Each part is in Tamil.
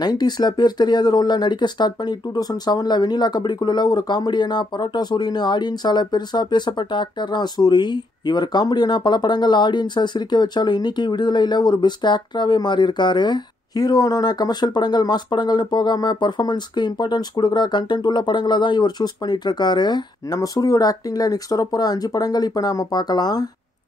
நைன்டிஸில் பேர் தெரியாத ரோலில் நடிக்க ஸ்டார்ட் பண்ணி டூ தௌசண்ட் செவனில் வெனிலா கபடிக்குள்ள ஒரு காமெடியனா பரோட்டா சூரின்னு ஆடியன்ஸால் பெருசாக பேசப்பட்ட ஆக்டர் தான் சூரி. இவர் காமெடியனா பல படங்கள் ஆடியன்ஸை சிரிக்க வச்சாலும் இன்னைக்கு விடுதலையில் ஒரு பெஸ்ட் ஆக்டராகவே மாறியிருக்காரு. ஹீரோனான கமர்ஷியல் படங்கள் மாஸ் படங்கள்னு போகாமல் பர்ஃபார்மன்ஸ்க்கு இம்பார்ட்டன்ஸ் கொடுக்குற கண்டென்ட் உள்ள படங்களை தான் இவர் சூஸ் பண்ணிட்டு இருக்காரு நம்ம சூரியோட ஆக்டிங்கில் நெக்ஸ்ட் வரப்போகிற அஞ்சு படங்கள் இப்போ நாம் பார்க்கலாம்.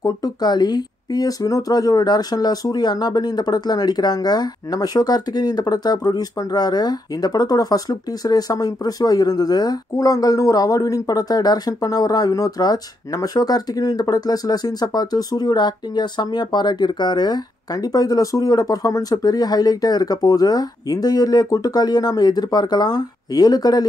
கொட்டுக்காளி பி எஸ் வினோத்ராஜோட டேரக்ஷனில் சூரிய அண்ணாபெனி இந்த படத்துல நடிக்கிறாங்க. நம்ம சிவகார்த்திகேயன் இந்த படத்தை ப்ரொடியூஸ் பண்றாரு. இந்த படத்தோட ஃபர்ஸ்ட் லுக் டீசரே செம இம்ப்ரெசிவா இருந்தது. கூலாங்கல்னு ஒரு அவார்ட் வினிங் படத்தை டேரக்ஷன் பண்ண வர்றான் வினோத்ராஜ். நம்ம சிவகார்த்திகேயன் இந்த படத்துல சில சீன்ஸை பார்த்து சூரியோட ஆக்டிங்கை செம்மையா பாராட்டி இருக்காரு கண்டிப்பா இதுல சூரியோட பர்ஃபார்மன்ஸ் பெரிய ஹைலைட்டா இருக்க போகுது. இந்த இயர்லயே கொட்டுக்காலியே நாம எதிர்பார்க்கலாம். ஏழு கடல்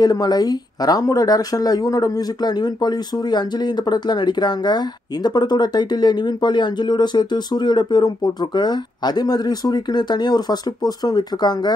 ஏழு மலை. ராமோட டைரக்ஷன்ல யூனோட மியூசிக்ல நிவின் பாலி சூரி அஞ்சலி இந்த படத்துல நடிக்கிறாங்க. இந்த படத்தோட டைட்டிலே நிவின் பாலி அஞ்சலியோட சேர்த்து சூரியோட பேரும் போட்டிருக்கு. அதே மாதிரி சூரிக்குன்னு தனியா ஒரு ஃபர்ஸ்ட் லுக் போஸ்டரும் விட்டுருக்காங்க.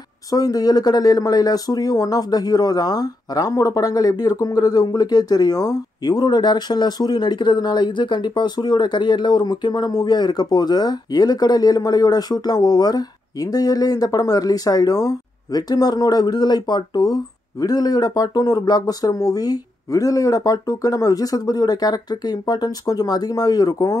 ஸோ இந்த ஏழு கடல் ஏழு மலையில சூரியும் ஒன் ஆஃப் த ஹீரோ தான். ராமோட படங்கள் எப்படி இருக்குங்கிறது உங்களுக்கே தெரியும். இவரோட டைரக்ஷன்ல சூரிய நடிக்கிறதுனால இது கண்டிப்பா சூரியோட கரியர்ல ஒரு முக்கியமான மூவியா இருக்க போகுது. ஏழு கடல் ஏழு மலையோட ஷூட்லாம் ஓவர் இந்த இயர்லேயே இந்த படம் ரிலீஸ் ஆயிடும். வெற்றிமாறனோட விடுதலை பார்ட் டூ விடுதலையோட பார்ட் டூன்னு ஒரு பிளாக் பஸ்டர் மூவி விடுதலையோட பார்ட் டூக்கு நம்ம விஜய் சதுபதியோட கேரக்டருக்கு இம்பார்ட்டன்ஸ் கொஞ்சம் அதிகமாகவே இருக்கும்.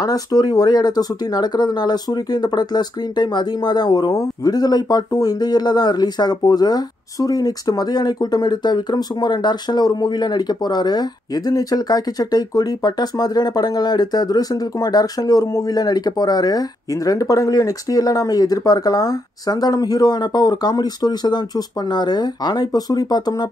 ஆனா ஸ்டோரி ஒரே இடத்த சுத்தி நடக்கிறதுனால சூரிக்கு இந்த படத்துல ஸ்கிரீன் டைம் அதிகமாக தான் வரும். விடுதலை பார்ட் டூ இந்த இயர்ல தான் ரிலீஸ் ஆக போகுது. சூரிய நெக்ஸ்ட் மதியானை கூட்டம் எடுத்த விக்ரம் சுகுமாரன் டைரக்ஷன்ல ஒரு மூவில நடிக்க போறாரு. எதிர்நீச்சல் காக்கி சட்டை கொடி பட்டாஸ் மாதிரியான படங்கள்லாம் எடுத்த துரை செந்தில்குமார் டேரக்ஷன்ல ஒரு மூவில நடிக்க போறாரு. இந்த ரெண்டு படங்களையும் நெக்ஸ்ட் இயர்ல நாம எதிர்பார்க்கலாம். சந்தானம் ஹீரோ ஆனப்ப ஒரு காமெடி ஸ்டோரிஸை தான் சூஸ் பண்ணாரு. ஆனா இப்ப சூரி பார்த்தோம்னா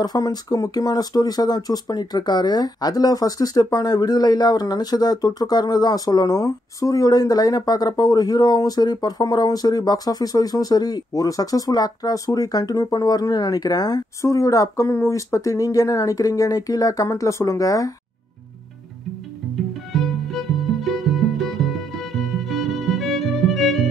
பர்ஃபார்மன்ஸ்க்கு முக்கியமான ஸ்டோரிஸை தான் சூஸ் பண்ணிட்டு இருக்காரு அதுல ஃபர்ஸ்ட் ஸ்டெப்பான விடுதலையில அவர் நினைச்சதை தொற்றுக்காருன்னு தான் சொல்லணும். சூரியோட இந்த லைனை பாக்குறப்ப ஒரு ஹீரோவாவும் சரி பர்ஃபார்மராகவும் சரி பாக்ஸ் ஆஃபீஸ் வைஸும் சரி ஒரு சக்சஸ்ஃபுல் ஆக்டரா சூரி கண்டினியூ பண்ணுவாருன்னு நினைக்கிறேன். சூரியோட அப்கமிங் மூவிஸ் பத்தி நீங்க என்ன நினைக்கிறீங்கன்னு கீழே கமெண்ட்ல சொல்லுங்க.